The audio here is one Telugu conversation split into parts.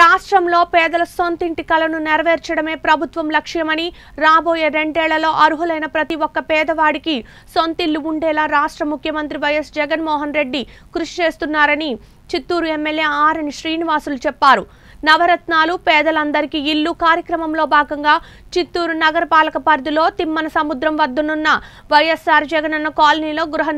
రాష్ట్రంలో పేదల సొంతింటి కలను నెరవేర్చడమే ప్రభుత్వం లక్ష్యమని రాబోయే రెండేళ్ళలో అర్హులైన ప్రతి ఒక్క పేదవాడికి సొంతిల్లు ఉండేలా రాష్ట్ర ముఖ్యమంత్రి వైఎస్ జగన్మోహన్ రెడ్డి కృషి చేస్తున్నారని చిత్తూరు ఎమ్మెల్యే ఆర్ఎన్ శ్రీనివాసులు చెప్పారు. నవరత్నాలు పేదలందరికీ ఇల్లు కార్యక్రమంలో భాగంగా చిత్తూరు నగరపాలక పరిధిలో తిమ్మన సముద్రం వద్దనున్న వైఎస్ఆర్ జగనన్న కాలనీలో గృహ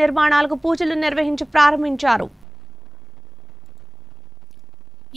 నిర్మాణాలకు పూజలు నిర్వహించి ప్రారంభించారు.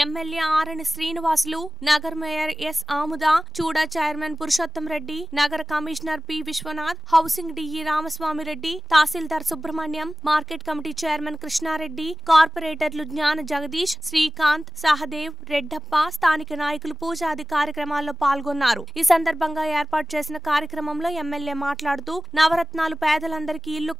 ఎమ్మెల్యే ఆర్ఎన్ శ్రీనివాసులు నగర్ మేయర్ ఎస్ ఆముద చూడ చైర్మన్ పురుషోత్తం రెడ్డి నగర commissioner P Vishwanath housing DE Ramaswamy Reddy తహసీల్దార్ Subrahmanyam market committee chairman Krishnareddy కార్పొరేటర్లు జ్ఞాన జగదీష్ శ్రీకాంత్ సహదేవ్ రెడ్డప్ప స్థానిక నాయకులు పూజాది కార్యక్రమాల్లో పాల్గొన్నారు. ఈ సందర్భంగా ఏర్పాటు చేసిన కార్యక్రమంలో ఎమ్మెల్యే మాట్లాడుతూ నవరత్నాలు పేదలందరికీ ఇల్లు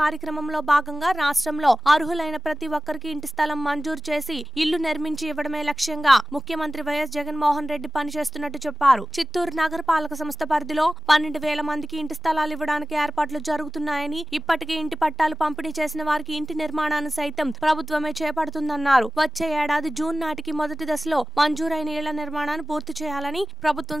కార్యక్రమంలో భాగంగా రాష్ట్రంలో అర్హులైన ప్రతి ఒక్కరికి ఇంటి స్థలం మంజూరు చేసి ఇల్లు నిర్మించి ఇవ్వడమే లక్ష్యంగా ముఖ్యమంత్రి వైఎస్ జగన్మోహన్ రెడ్డి పనిచేస్తున్నట్టు చెప్పారు. చిత్తూరు నగరపాలక సంస్థ పరిధిలో పన్నెండు వేల మందికి ఇంటి స్థలాలు ఇవ్వడానికి ఏర్పాట్లు జరుగుతున్నాయని ఇప్పటికే ఇంటి పట్టాలు పంపిణీ చేసిన వారికి ఇంటి నిర్మాణాన్ని సైతం ప్రభుత్వమే చేపడుతుందన్నారు. వచ్చే ఏడాది జూన్ నాటికి మొదటి దశలో మంజూరైన ఇళ్ళ నిర్మాణాన్ని పూర్తి చేయాలని ప్రభుత్వం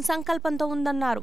సంకల్పంతో ఉందన్నారు.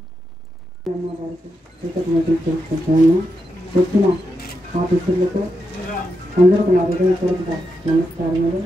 అందరికీ నా హృదయపూర్వక నమస్కారములు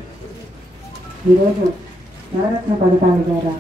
ఈరోజు నవరత్న పథకాల ద్వారా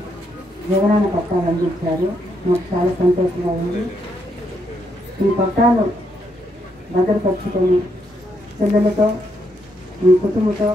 వివరణ పట్టాలు అందించారు నాకు చాలా సంతోషంగా ఉంది. ఈ పట్టాలు భద్రపరుచుకొని పిల్లలతో మీ కుటుంబంతో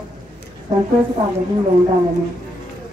సంతోషంగా గృహంలో ఉండాలని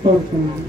కోరుతున్నాను.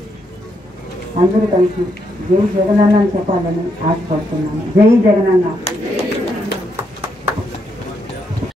అందరూ కలిసి జై జగనన్న అని చెప్పాలని ఆశపడుతున్నాను. జై జగనన్న.